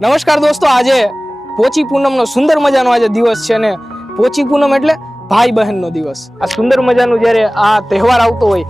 નમસ્કાર દોસ્તો આજે પોચી પૂનમનો સુંદર મજાનો આજે દિવસ છે ને પોચી પૂનમ એટલે ભાઈ બહેનનો દિવસ. આ સુંદર મજાનું જ્યારે આ તહેવાર આવતો હોય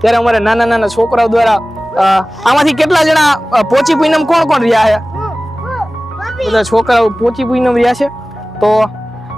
ત્યારે અમારે નાના નાના છોકરાઓ દ્વારા આમાંથી કેટલા જણા પોચી પૂનમ કોણ કોણ રહ્યા છે? બધા છોકરાઓ પોચી પૂનમ રહ્યા છે. તો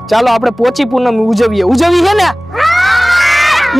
ચાલો આપણે પોચી પૂનમ ઉજવીએ. ઉજવી છે ને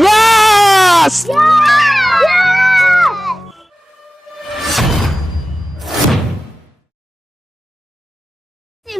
યસ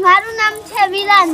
મારું નામ છે વિરાન.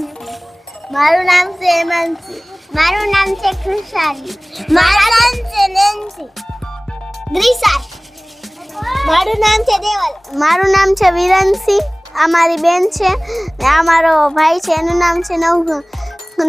મારું નામ છે હેમાંશી મારું નામ છે ખુશાલી. મારું નામ છે નેન્સી. ગ્રીસા મારું નામ છે દેવલ. મારું નામ છે વિરાનસી. આ મારી બેન છે. ને આ મારો ભાઈ છે. એનું નામ છે નવગુણ.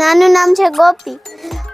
નાનું નામ છે ગોપી.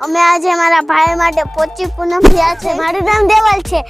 અમે આજે મારા ભાઈ માટે પોચી પૂનમ થયા છે. મારું નામ દેવલ છે.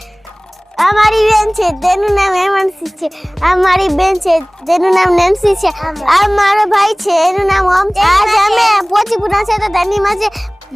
આ મારી બેન છે તેનું નામ હેમંતસિંહ છે. આ મારી બેન છે તેનું નામ નેન્સી છે. આ મારો ભાઈ છે એનું નામ ઓમ છે. આજે અમે પોચી પૂનમ છે તો તેની છે.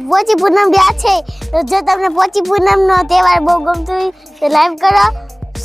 પોચી પૂનમ રહ્યા છે. તો જો તમને પોચી પૂનમ નો તહેવાર બહુ ગમતું હોય તો લાઈક કરો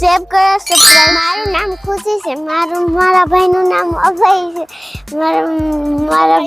શેર કરો સબસ્ક્રાઇબ મારું નામ ખુશી છે મારું મારા ભાઈનું નામ અભય છે. મારા મારા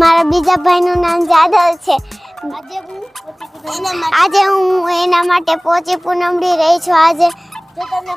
મારા બીજા ભાઈનું નામ જાદવ છે. આજે હું એના માટે પોચી પૂનમડી રહી છું. આજે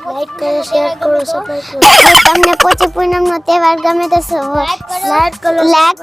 લાઈક કરો શેર કરો સબસ્ક્રાઇબ તમને પોચી પૂનમ નો તહેવાર ગમે તો લાઈક કરો લાઈક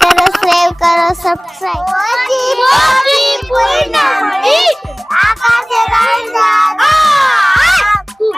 કરો શેર કરો. સબસ્ક્રાઇબ પોચી પોચી પૂનમડી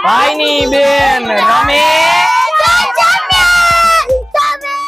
ભાઈની બેન રમે.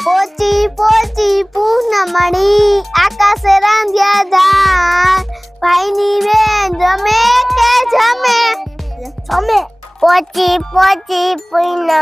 પોચી પોચી પૂનમણી આકાશે રાંધ્યા ધાન ભાઈની બેન રમે કે જમે જમે પોચી પોચી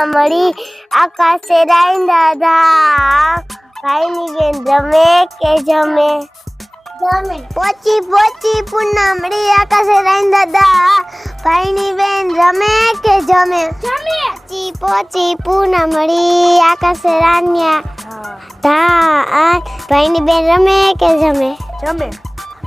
મળી આકાશે રાંધ્યા ધાન ભાઈની બેન રમે કે જમે જમે પોચી પોચી પૂનમણી આકાશે રાંધ્યા ધાન ભાઈની બેન રમે કે જમે જમે પોચી પોચી મળી આકાશે રાંધ્યા ધાન ભાઈની બેન રમે કે જમે જમે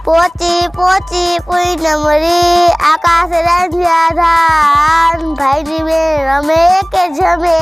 પોચી પોચી પૂનમરી આકાશ રાંધ્યા ધાન ભાઈની બેન રમે કે જમે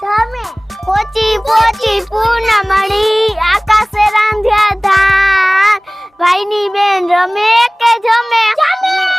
જમે પોચી પોચી પૂનમરી આકાશ રાંધ્યા ધાન ભાઈની બેન રમે કે જમે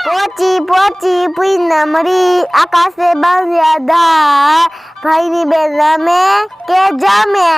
પોચી પોચી પૂનમરી આકાશે બાંધ્યા ધાન ભાઈની બેન રમે કે જમે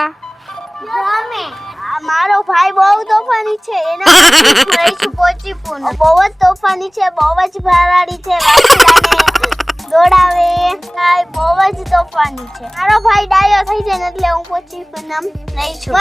મારો ભાઈ બહુ તોફાની છે. એના પોચી પૂનમ બહુ જ તોફાની છે બહુ જ ભરાડી છે દોડાવે. ભાઈ બહુ જ તોફાની છે. મારો ભાઈ ડાયો થઈ જાય ને એટલે હું પોચી પૂનમ નહીં છું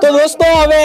તો દોસ્તો હવે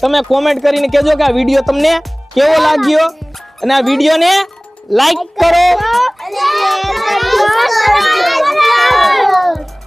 તમે કોમેન્ટ કરીને કહેજો કે આ વીડિયો તમને કેવો લાગ્યો? અને આ વિડીયોને લાઈક કરો.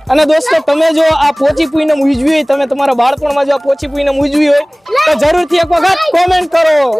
અને દોસ્તો, તમે જો આ પોચી પૂનમ ઉજવી હોય, તમે તમારા બાળપણમાં જો આ પોચી પૂનમ ઉજવી હોય, તો જરૂરથી એક વખત કોમેન્ટ કરો.